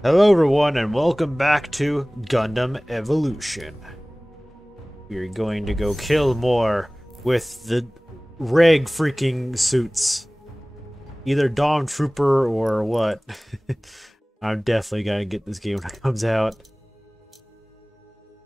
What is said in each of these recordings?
Hello everyone and welcome back to Gundam Evolution. We're going to go kill more with the reg freaking suits. Either Dom Trooper or what. I'm definitely gonna get this game when it comes out.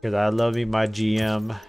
Cause I love me my GM.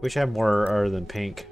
Wish I had more other than pink.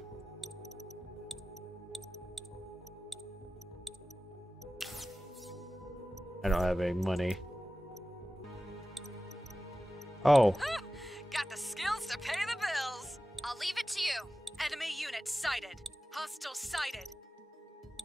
I don't have any money. Oh. Got the skills to pay the bills. I'll leave it to you. Enemy unit sighted. Hostile sighted.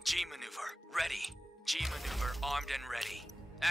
G maneuver ready. G maneuver armed and ready.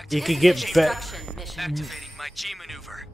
You Activating get G- Instruction mission. Activating my G maneuver.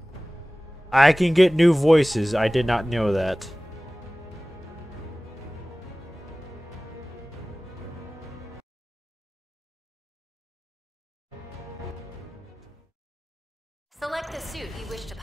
I can get new voices. I did not know that.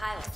Pilot.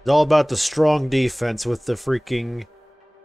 It's all about the strong defense with the freaking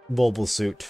mobile suit.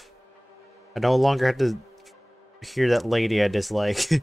I no longer have to hear that lady I dislike.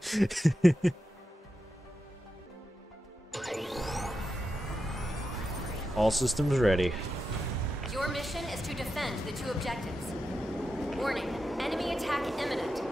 all systems ready. Your mission is to defend the two objectives. Warning, enemy attack imminent.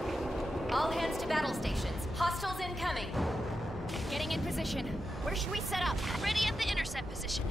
All hands to battle stations. Hostiles incoming. Getting in position. Where should we set up? Ready at the intercept position.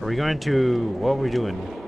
Are we going to... What are we doing?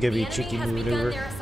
Gonna be enemy cheeky maneuver.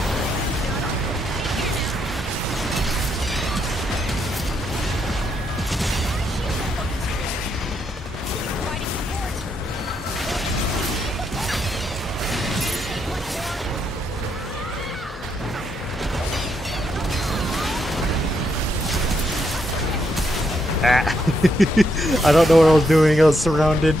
I don't know what I was doing. I was surrounded.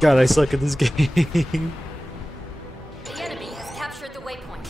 God, I suck at this game. The enemy has captured the waypoint.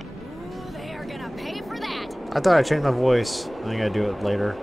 Ooh, they are gonna pay for that. I thought I changed my voice. I think I do it later.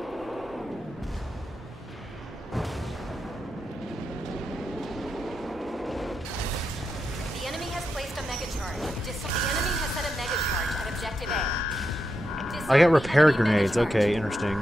I got repair grenades. Okay, interesting.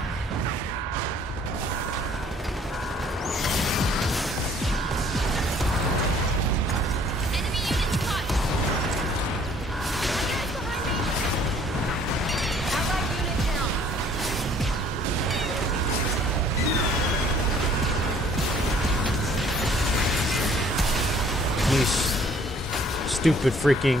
Stupid freaking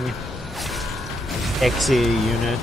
Exia unit.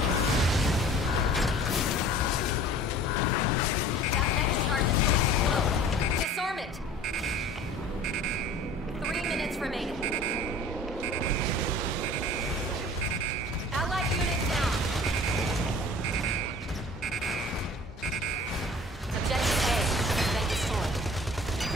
Objective A has been destroyed.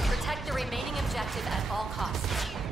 Protect the remaining objective at all costs.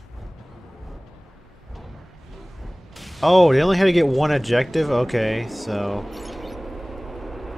Oh, they only had to get one objective? Okay, so...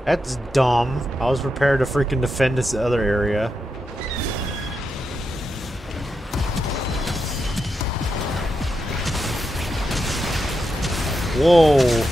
That's dumb. I was prepared to freaking defend this other area. Whoa.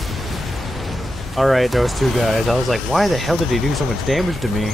Alright, there was two guys. I was like, why the hell did he do so much damage to me?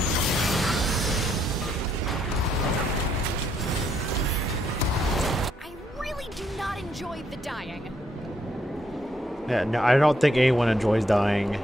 Yeah, no, I don't think anyone enjoys dying.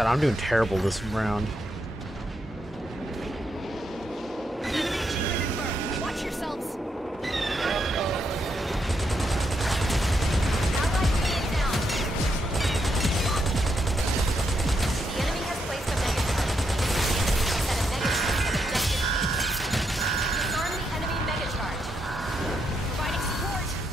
God, I'm doing terrible this round.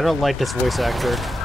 I don't like this voice actor.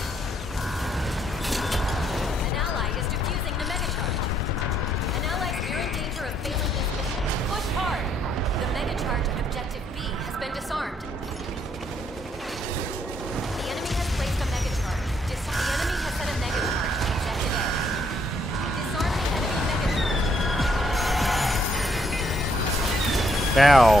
Charge. Ow.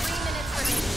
Three minutes remaining.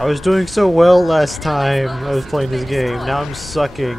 I was doing so well last time I was playing this game. Now I'm sucking.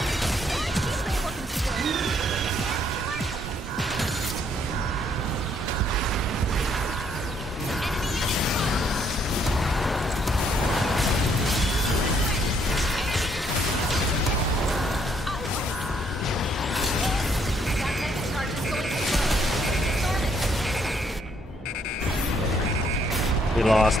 Lost.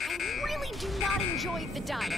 I really do not enjoy the dying.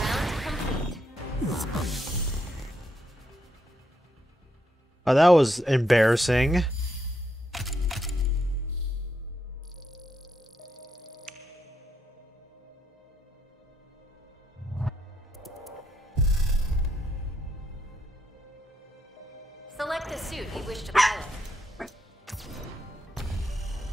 Round complete. Oh, that was embarrassing.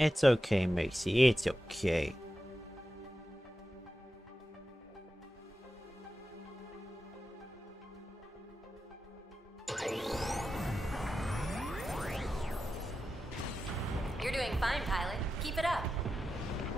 It's okay, Macy. It's okay. You're doing fine, pilot. Keep it up.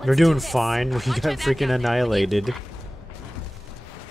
You're Let's do doing this. fine. We Watch got freaking out annihilated. Look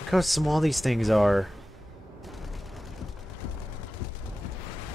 how small these things are.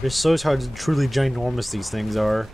They're so hard, to truly ginormous these things are.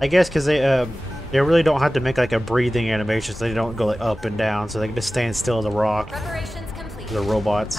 I guess because they uh, they really don't have to make like a breathing animation, so they don't go like up and down, so they can just stand still on the rock. Preparations complete. The robots.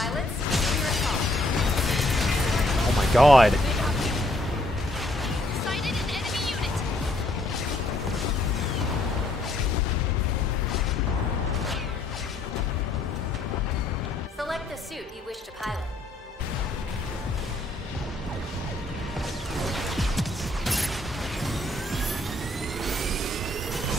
Oh my god.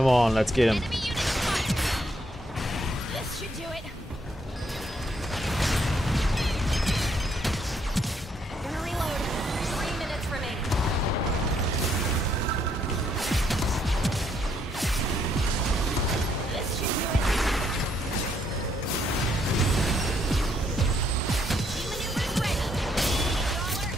Come on, let's get him.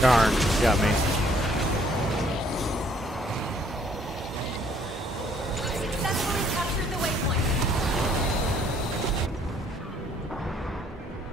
Darn, got me.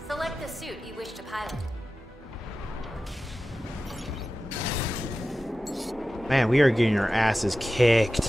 Select the suit you wish to pilot. Man, we are getting our asses kicked.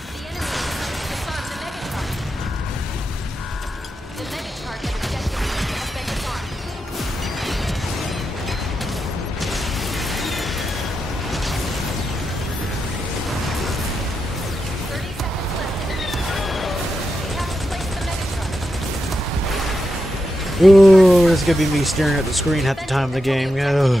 Ooh, this is gonna be me staring at the screen half the time of the game. Yeah,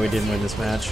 we didn't win this match.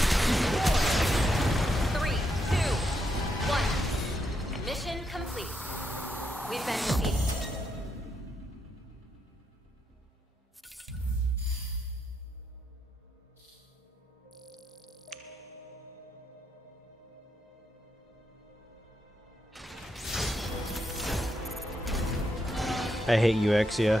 I hate UX, yeah.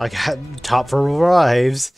I got top for revives,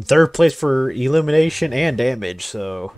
third place for elimination and damage, so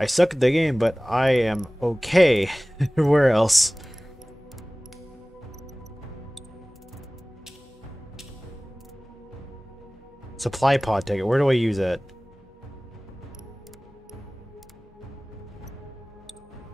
I suck at the game, but I am okay. Where else? Supply pod ticket. Where do I use it?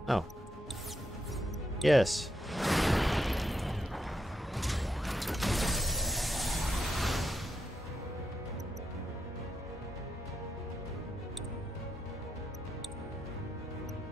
Oh. Yes.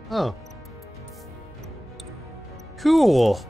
Oh. Cool.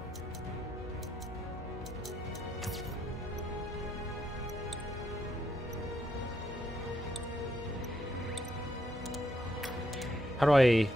How do I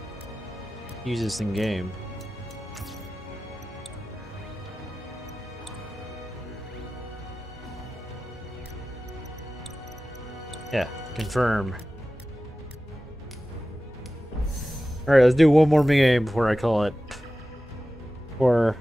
use this in game? Yeah, confirm. Alright, let's do one more game before I call it. Or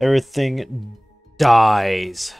everything dies.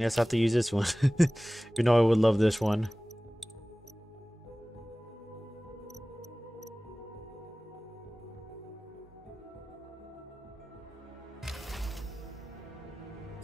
Yes, I have to use this one. you know I would love this one.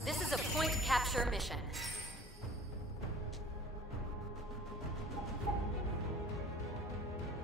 This is a point capture mission.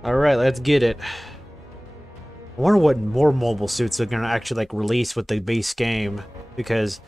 Alright, let's get it. I wonder what more mobile suits are gonna actually like release with the base game because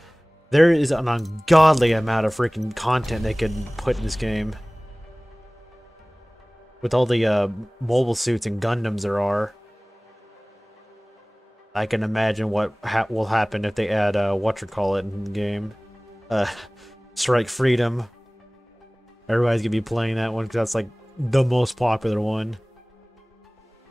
there is an ungodly amount of freaking content they could put in this game. With all the uh, mobile suits and Gundams there are. I can imagine what ha will happen if they add uh, what you call it in the game. Uh, Strike Freedom. Everybody's gonna be playing that one because that's like the most popular one.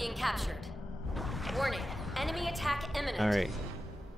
Being captured. Warning, enemy attack imminent. Alright.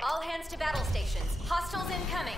All hands to battle stations. Hostiles incoming.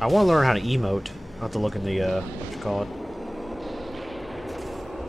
I want to learn how to emote. I'll have to look in the, uh, what you call it.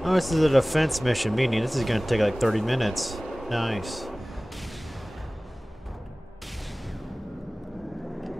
Oh, this is a defense mission, meaning this is going to take like 30 minutes. Nice.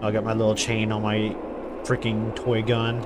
I got my little chain on my freaking toy gun.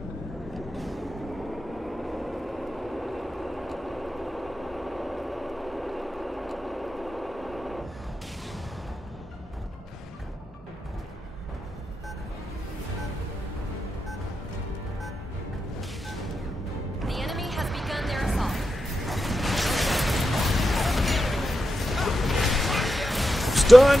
Stunned!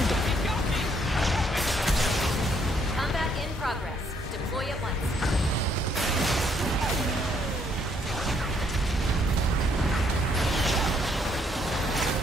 Combat in progress. Deploy at once.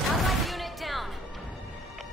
Allied unit down.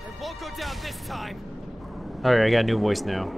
I won't go down this time. Alright, I got a new voice now.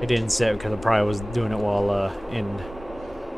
I didn't set because I probably was doing it while uh, in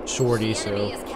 Shorty, The enemy so...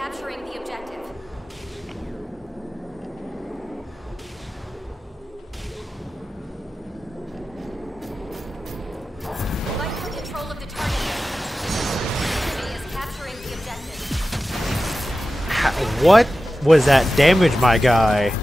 What was that damage, my guy?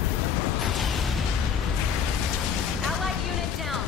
Allied unit down.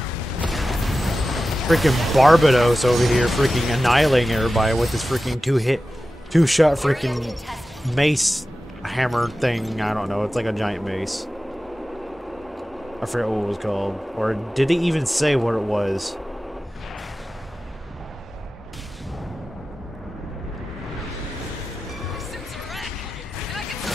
Freaking Barbatos over here freaking annihilating everybody with this freaking two hit, two shot freaking mace hammer thing. I don't know. It's like a giant mace. I forget what it was called. Or did he even say what it was?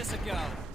This a go.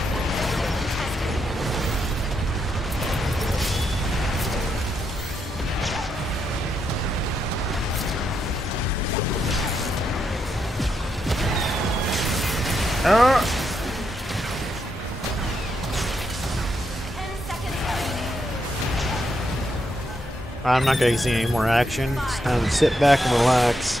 I'm not gonna see any more action. Just kind of sit back and relax.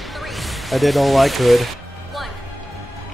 I did all I could. one.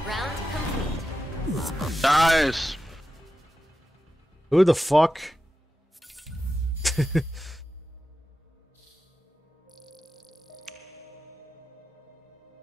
Round complete. Nice. Who the fuck?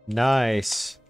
nice.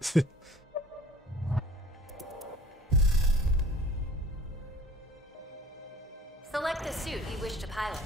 Select the suit you wish to pilot.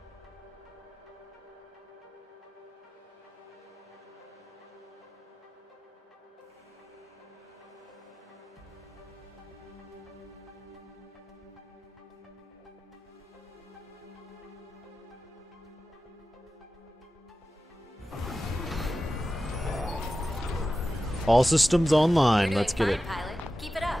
All systems online. Let's get it. fine, pilot. Keep it up.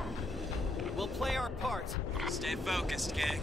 We'll play our part. Stay focused, Gig.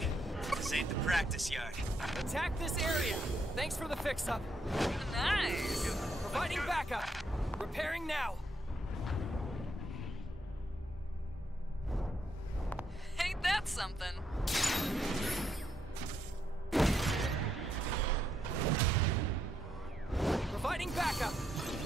This ain't the practice yard. Attack this area. Thanks for the fix-up. Nice. Providing backup. Repairing now. Ain't that something? Providing backup.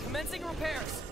Commencing repairs.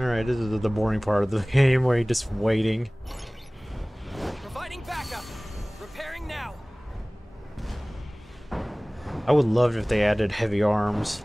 Alright, this is the boring part of the game where you're just waiting. Providing backup. Repairing now. I would love if they added heavy arms.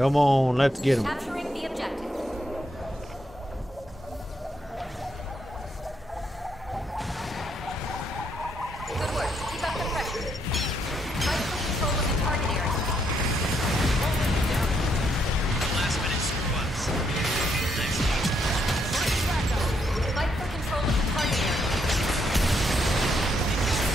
Come on, let's get him.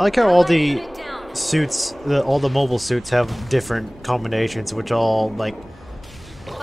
I like how all the suits, the, all the mobile suits have different combinations, which all like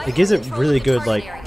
it gives it really good, like-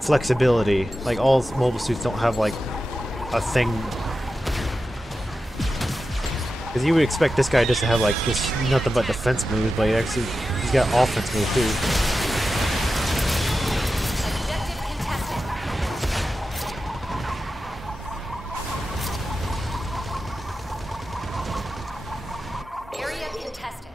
flexibility. Like all mobile suits don't have like a thing. Because you would expect this guy just to have like this nothing but defense moves, but he actually he's got offense moves too.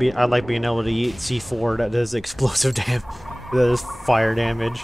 Yeah, I'd be, I like being able to eat C4 that does explosive damage, that does fire damage.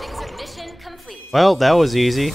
Exit mission complete. Well, that was easy.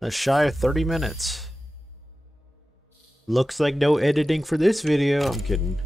A shy of 30 minutes. Looks like no editing for this video. I'm kidding.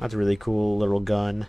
That's a really cool little gun.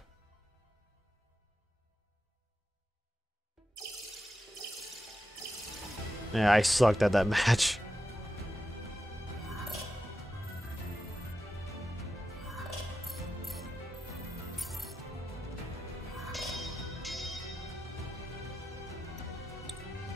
Yeah, I sucked at that match.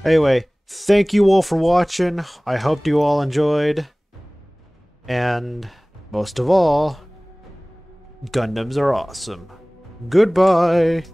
Anyway, thank you all for watching. I hope you all enjoyed. And most of all, Gundams are awesome. Goodbye.